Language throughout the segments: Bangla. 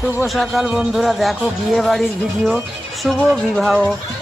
শুভ সকাল বন্ধুরা, দেখো বিয়ে বাড়ির ভিডিও, শুভ বিবাহ।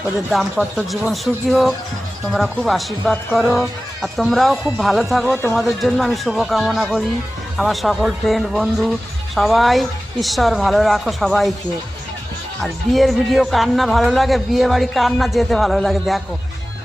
ওদের দাম্পত্য জীবন সুখী হোক, তোমরা খুব আশীর্বাদ করো, আর তোমরাও খুব ভালো থাকো। তোমাদের জন্য আমি শুভ কামনা করি। আমার সকল ফ্রেন্ড বন্ধু, সবাই ঈশ্বর ভালো রাখো সবাইকে। আর বিয়ের ভিডিও কান্না ভালো লাগে বিয়ে বাড়ি কান্না যেতে ভালো লাগে, দেখো।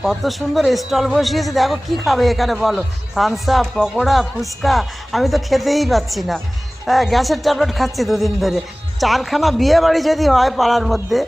কত সুন্দর স্টল বসিয়েছে, দেখো কি খাবে এখানে বলো। থামস আপ পকোড়া, ফুচকা, আমি তো খেতেই পাচ্ছি না। হ্যাঁ গ্যাসের ট্যাবলেট খাচ্ছি দুদিন ধরে। চারখানা বিয়ে বাড়ি যদি হয় পাড়ার মধ্যে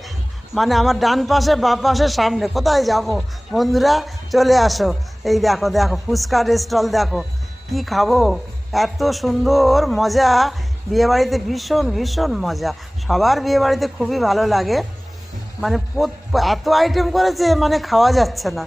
মানে আমার ডান পাশে, বা পাশে, সামনে, কোথায় যাব? বন্ধুরা, চলে আসো। এই দেখো দেখো ফুচকার স্টল দেখো। কি খাব? এত সুন্দর মজা। বিয়েবাড়িতে ভীষণ ভীষণ মজা। সবার বিয়েবাড়িতে খুবই ভালো লাগে। মানে এত আইটেম করেছে মানে খাওয়া যাচ্ছে না।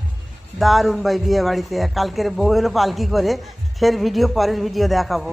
দারুণ ভাই বিয়েবাড়িতে। কালকের বউ এলো পালকি করে। ফের ভিডিও পরের ভিডিও দেখাবো।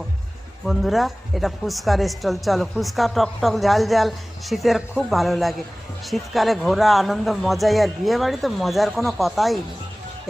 বন্ধুরা, এটা ফুচকার স্টল। চলো, ফুচকা টক টক, ঝাল ঝাল, শীতের খুব ভালো লাগে। শীতকালে ঘোরা, আনন্দ, মজাই আর বিয়ে বাড়ি তো মজার কোনো কথাই নেই।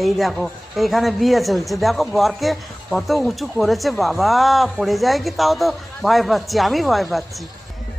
এই দেখো, এইখানে বিয়ে চলছে। দেখো, বরকে কত উঁচু করেছে, বাবা, পড়ে যায় কি তাও তো ভয় পাচ্ছি, আমি ভয় পাচ্ছি।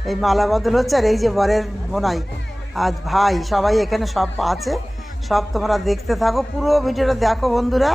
এই মালা বদল হচ্ছে আর এই যে বরের বোনাই। আজ ভাই, সবাই এখানে সব আছে। সব তোমরা দেখতে থাকো। পুরো ভিডিওটা দেখো বন্ধুরা।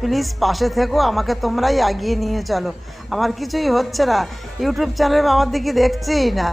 প্লিজ পাশে থেকো, আমাকে তোমরাই এগিয়ে নিয়ে চলো। আমার কিছুই হচ্ছে না। ইউটিউব চ্যানেল আমার দিকে দেখছিই না।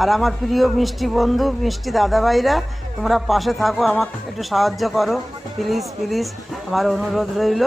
আর আমার প্রিয় মিষ্টি বন্ধু, মিষ্টি দাদাভাইরা, তোমরা পাশে থাকো, আমাকে একটু সাহায্য করো। প্লিজ প্লিজ, আমার অনুরোধ রইল।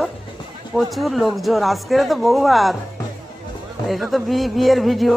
প্রচুর লোকজন। আজকের তো বউ ভাত। এটা তো বিয়ের ভিডিও।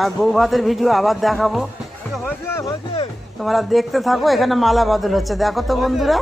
আর বউ ভাতের ভিডিও আবার দেখাবো। তোমরা দেখতে থাকো, এখানে মালা বদল হচ্ছে। দেখো তো বন্ধুরা,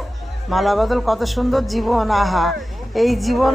মালা বদল কত সুন্দর জীবন। আহা। এই জীবন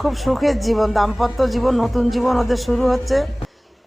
খুব সুখের জীবন, দাম্পত্য জীবন, নতুন জীবন ওদের শুরু হচ্ছে।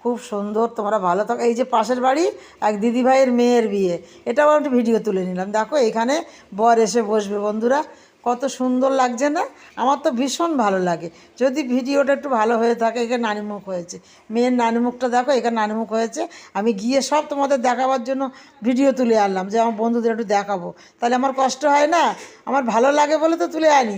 খুব সুন্দর, তোমরা ভালো থাকো, এই যে পাশের বাড়ি, এক দিদি ভাইয়ের মেয়ের বিয়ে, এটাও একটু ভিডিও তুলে নিলাম। দেখো, এখানে বর এসে বসবে, বন্ধুরা। কত সুন্দর লাগছে না? আমার তো ভীষণ ভালো লাগে। যদি ভিডিওটা একটু ভালো হয়ে থাকে এখানে নানিমুখ হয়েছে। মেয়ের নানিমুখটা দেখো এখানে নানিমুখ হয়েছে। আমি গিয়ে সব তোমাদের দেখাবার জন্য ভিডিও তুলে আনলাম, যে আমার বন্ধুদের একটু দেখাবো। তাহলে আমার কষ্ট হয় না? আমার ভালো লাগে বলে তো তুলে আনি,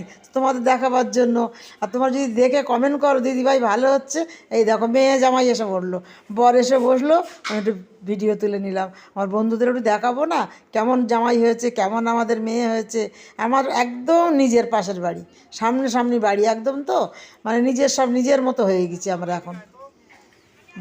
তোমাদের দেখাবার জন্য। আর তোমার যদি দেখে কমেন্ট করো, দিদি ভাই ভালো হচ্ছে? এই দেখো, মেয়ে জামাই এসে বলল। বর এসে বসল, আমি একটু ভিডিও তুলে নিলাম। আমার বন্ধুদের একটু দেখাবো না, কেমন জামাই হয়েছে, কেমন আমাদের মেয়ে হয়েছে। আমার একদম নিজের পাশের বাড়ি সামনে সামনে বাড়ি একদম তো মানে নিজের সব, নিজের মতো হয়ে গেছি আমরা এখন।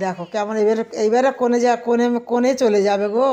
দেখো কেমন এবারে এইবারে কোনে যা কোনে কোনে চলে যাবে গো।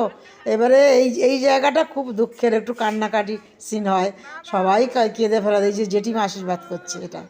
এবারে এই এই জায়গাটা খুব দুঃখের, একটু কান্নাকাটি সিন হয়। সবাই কেঁদে ফেলা এই যে জেঠিমা আশীর্বাদ করছে এটা।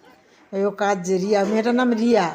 ওই ও কাজ যে রিয়া, মেয়েটার নাম রিয়া।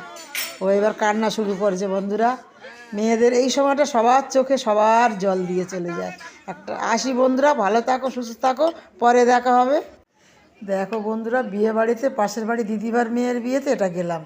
ও এবার কান্না শুরু করেছে, বন্ধুরা। মেয়েদের এই সময়টা সবার চোখে সবার জল দিয়ে চলে যায়। একটা আসি বন্ধুরা, ভালো থাকো, সুস্থ থাকো, পরে দেখা হবে। দেখো বন্ধুরা, বিয়ে বাড়িতে পাশের বাড়ি দিদিবার মেয়ের বিয়েতে এটা গেলাম।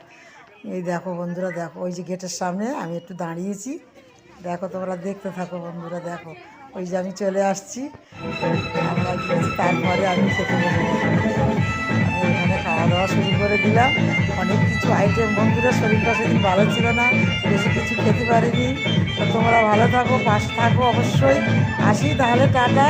এই দেখো বন্ধুরা, দেখো, ওই যে গেটের সামনে আমি একটু দাঁড়িয়েছি। দেখো, তোমরা দেখতে থাকো বন্ধুরা, দেখো, ওই যে আমি চলে আসছি। আমরা তারপরে আমি খেতে এখানে খাওয়া দাওয়া শুরু করে দিলাম। অনেক কিছু আইটেম বন্ধুরা, শরীরটা সেদিন ভালো ছিল না, বেশি কিছু খেতে পারিনি। তোমরা ভালো থাকো, পাশে থাকো অবশ্যই। আসি তাহলে, টাটা।